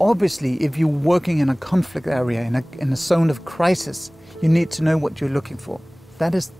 obviously, if you're working in a conflict area, in a, in a zone of crisis, you need to know what you're looking for. That is,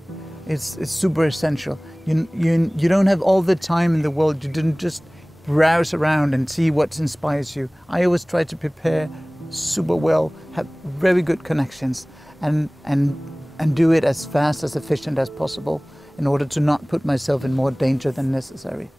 it's, it's super essential. You, you, you don't have all the time in the world. You didn't just browse around and see what inspires you. I always try to prepare super well, have very good connections, and, and, and do it as fast, as efficient as possible in order to not put myself in more danger than necessary.